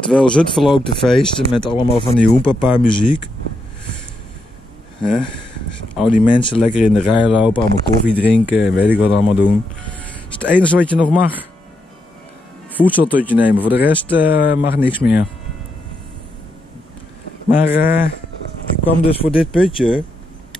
Terwijl Zut verloopt te feesten met allemaal van die hoempapa muziek. Al die mensen lekker in de rij lopen, allemaal koffie drinken en weet ik wat allemaal doen. Dat is het enige wat je nog mag. Voedsel tot je nemen, voor de rest eh, mag niks meer. Maar eh, ik kwam dus voor dit putje.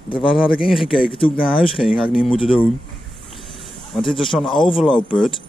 Wat had ik ingekeken toen ik naar huis ging? Had ik niet moeten doen. Want dit is zo'n overloopput.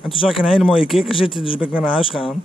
En toen zag ik een hele mooie kikker zitten, dus ben ik naar huis gaan.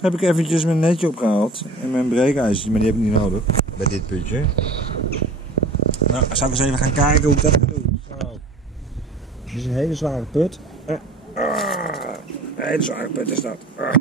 Heb ik eventjes mijn netje opgehaald. En mijn breekijzer, maar die heb ik niet nodig. Bij dit putje. Nou, zal ik eens even gaan kijken hoe ik dat ga doen. Zo. Dit is een hele zware put. Ah, ah, een hele zware put is dat. Ah.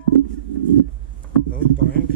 Noodbank.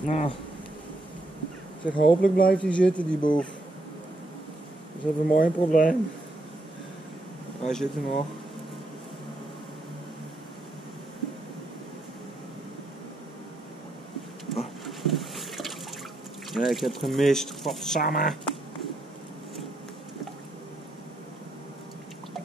Nou. Zeg, hopelijk blijft hij zitten, die boef. Dat is even mooi een probleem. Hij zit er nog. Nee, ik heb gemist. Godsamme.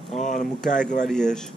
Oh, dan moet ik kijken waar die is.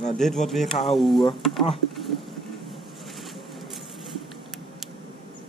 Nou, dit wordt weer gehouden. Ah.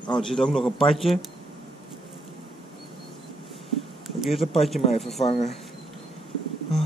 Oh, er zit ook nog een padje. Ik eerst een padje maar even vangen. Ah.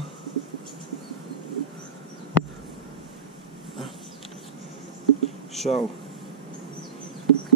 Zo.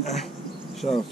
Ah, Zo.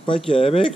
Een padje heb ik.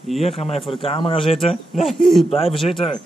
Hier, ga maar voor de camera zitten. Nee, blijven zitten.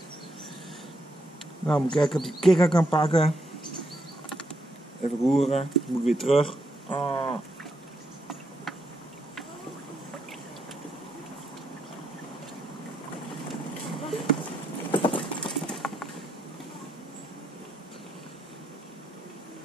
Nou, moet ik kijken of ik die kikker kan pakken. Even roeren. Dan moet ik weer terug. Ah.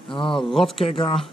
Ah, rotkikker.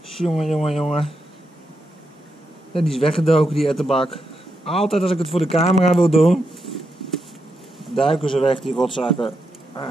Jongen, jongen, jongen. Die is weggedoken, die ettenbak. Altijd als ik het voor de camera wil doen, duiken ze weg, die rotzakken. Ah.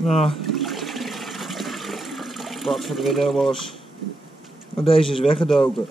Nou. Wat voor de was. Maar deze is weggedoken.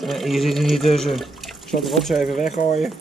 Nee, hier zit hij niet tussen. Ik zal de rots even weggooien.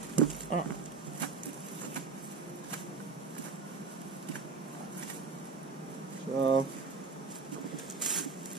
Zo.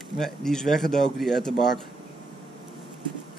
Nee, die is weggedoken, die ettenbak.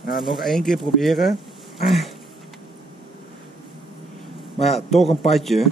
Nou, nog één keer proberen. Maar toch een padje.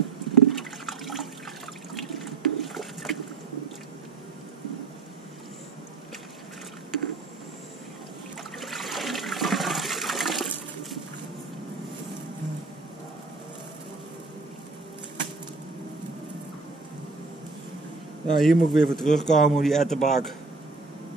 Nou, hier moet ik weer voor terugkomen, die ettenbak.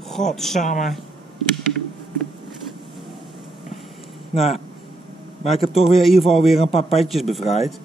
Godsamme. Nou, maar ik heb toch weer in ieder geval weer een paar padjes bevrijd.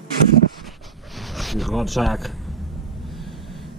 Die rotzaak.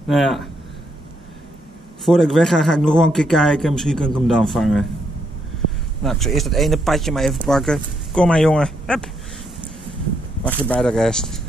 Nou ja. Voordat ik wegga, ga ik nog wel een keer kijken. Misschien kan ik hem dan vangen. Nou, ik zal eerst dat ene padje maar even pakken. Kom maar, jongen. Hup. Mag je bij de rest.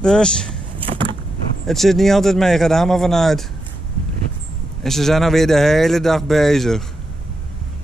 Dus. Het zit niet altijd mee, ga daar maar vanuit. En ze zijn alweer de hele dag bezig.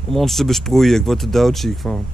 Om ons te besproeien. Ik word er doodziek van.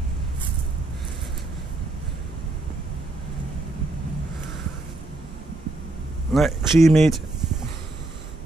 Nee, ik zie hem niet.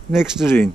Niks te zien.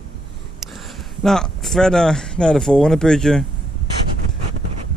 Nou, verder naar de volgende putje.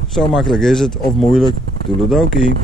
Zo makkelijk is het, of moeilijk. Doeledokie.